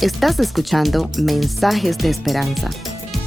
Estás escuchando Mensajes de Esperanza,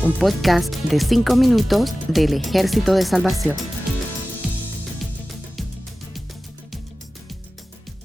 un podcast de 5 minutos del Ejército de Salvación.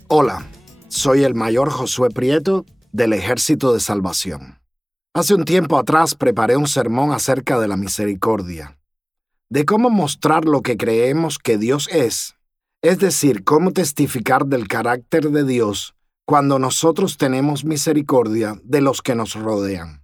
Hola, soy el mayor Josué Prieto del Ejército de Salvación. Hace un tiempo atrás preparé un sermón acerca de la misericordia, de cómo mostrar lo que creemos que Dios es, es decir, cómo testificar del carácter de Dios cuando nosotros tenemos misericordia de los que nos rodean.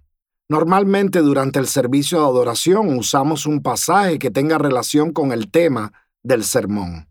Normalmente durante el servicio de adoración usamos un pasaje que tenga relación con el tema del sermón.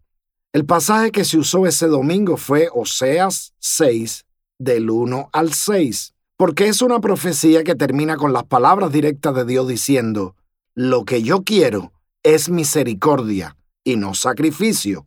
El pasaje que se usó ese domingo fue Oseas 6, del 1 al 6, porque es una profecía que termina con las palabras directas de Dios diciendo, lo que yo quiero es misericordia y no sacrificio,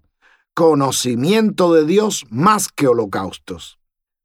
conocimiento de Dios más que holocaustos.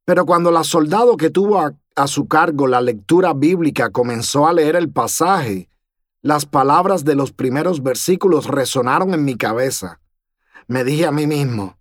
Pero cuando la soldado que tuvo a, su cargo la lectura bíblica comenzó a leer el pasaje, las palabras de los primeros versículos resonaron en mi cabeza. Me dije a mí mismo,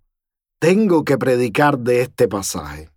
tengo que predicar de este pasaje.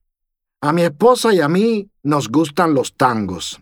A mi esposa y a mí nos gustan los tangos.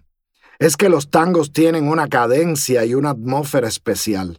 Es que los tangos tienen una cadencia y una atmósfera especial.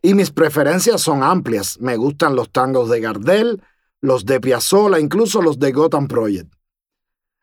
Y mis preferencias son amplias. Me gustan los tangos de Gardel, los de Piazzolla, incluso los de Gotham Project.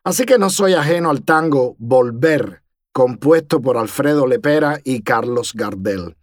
Así que no soy ajeno al tango Volver, compuesto por Alfredo Lepera y Carlos Gardel.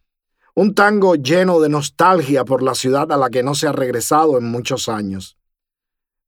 Un tango lleno de nostalgia por la ciudad a la que no se ha regresado en muchos años.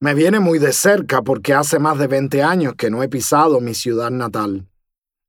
Me viene muy de cerca porque hace más de 20 años que no he pisado mi ciudad natal.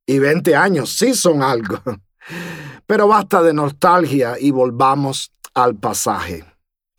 Y 20 años sí son algo. Pero basta de nostalgia y volvamos al pasaje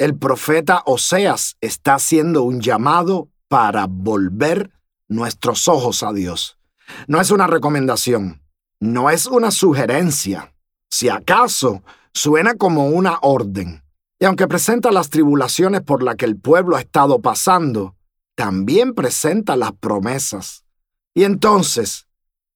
el profeta Oseas está haciendo un llamado para volver nuestros ojos a Dios. No es una recomendación, no es una sugerencia. Si acaso, suena como una orden. Y aunque presenta las tribulaciones por las que el pueblo ha estado pasando, también presenta las promesas. Y entonces,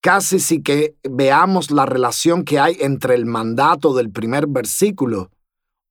casi si que veamos la relación que hay entre el mandato del primer versículo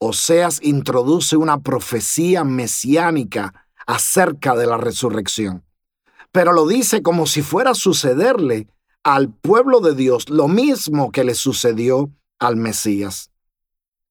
Oseas introduce una profecía mesiánica acerca de la resurrección, pero lo dice como si fuera a sucederle al pueblo de Dios lo mismo que le sucedió al Mesías.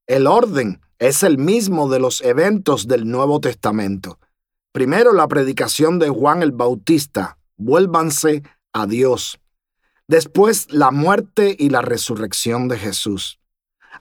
El orden es el mismo de los eventos del Nuevo Testamento. Primero la predicación de Juan el Bautista, vuélvanse a Dios. Después la muerte y la resurrección de Jesús.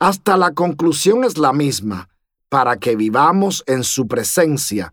Hasta la conclusión es la misma, para que vivamos en su presencia,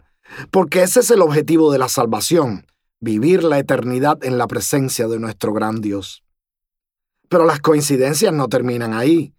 porque ese es el objetivo de la salvación, vivir la eternidad en la presencia de nuestro gran Dios. Pero las coincidencias no terminan ahí.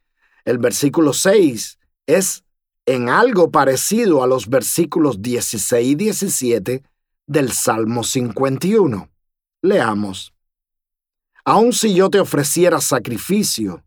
El versículo 6 es en algo parecido a los versículos 16 y 17 del Salmo 51. Leamos. Aun si yo te ofreciera sacrificio,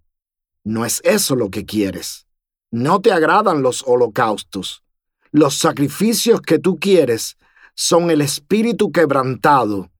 no es eso lo que quieres. No te agradan los holocaustos. Los sacrificios que tú quieres son el espíritu quebrantado.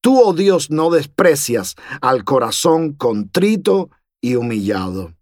Tú, oh Dios, no desprecias al corazón contrito y humillado.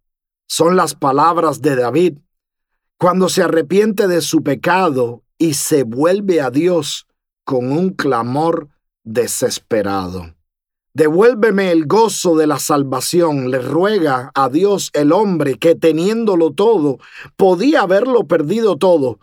Son las palabras de David cuando se arrepiente de su pecado y se vuelve a Dios con un clamor desesperado. Devuélveme el gozo de la salvación, le ruega a Dios el hombre que teniéndolo todo, podía haberlo perdido todo,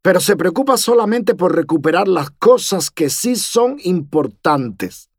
pero se preocupa solamente por recuperar las cosas que sí son importantes.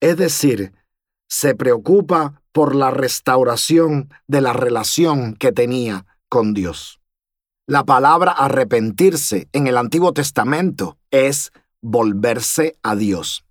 Es decir, se preocupa por la restauración de la relación que tenía con Dios. La palabra arrepentirse en el Antiguo Testamento es volverse a Dios.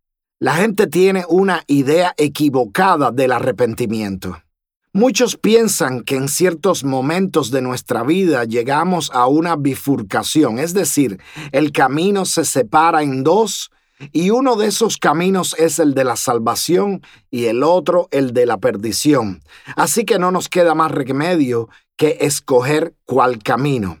La gente tiene una idea equivocada del arrepentimiento. Muchos piensan que en ciertos momentos de nuestra vida llegamos a una bifurcación, es decir, el camino se separa en dos y uno de esos caminos es el de la salvación y el otro el de la perdición. Así que no nos queda más remedio que escoger cuál camino.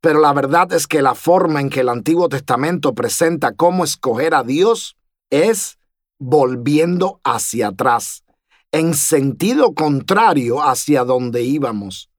Pero la verdad es que la forma en que el Antiguo Testamento presenta cómo escoger a Dios es volviendo hacia atrás, en sentido contrario hacia donde íbamos.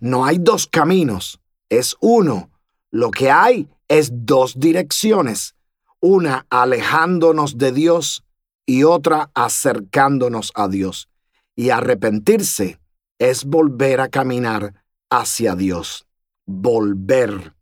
No hay dos caminos, es uno. Lo que hay es dos direcciones, una alejándonos de Dios y otra acercándonos a Dios. Y arrepentirse es volver a caminar hacia Dios. Volver.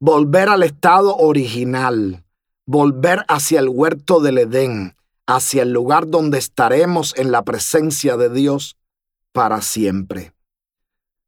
Volver al estado original. Volver hacia el huerto del Edén, hacia el lugar donde estaremos en la presencia de Dios para siempre.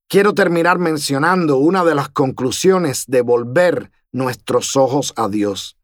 Quiero terminar mencionando una de las conclusiones de volver nuestros ojos a Dios.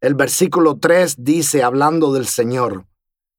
El versículo 3 dice, hablando del Señor,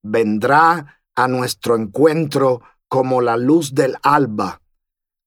vendrá a nuestro encuentro como la luz del alba,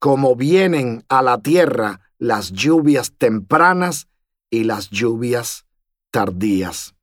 como vienen a la tierra las lluvias tempranas y las lluvias tardías.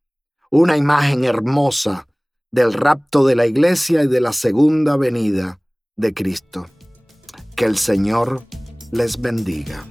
Una imagen hermosa del rapto de la iglesia y de la segunda venida de Cristo. Que el Señor les bendiga.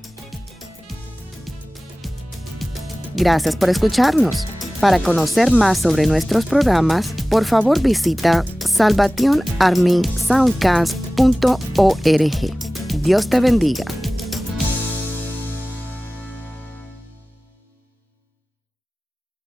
Gracias por escucharnos. Para conocer más sobre nuestros programas, por favor visita salvationarmysoundcast.org. Dios te bendiga.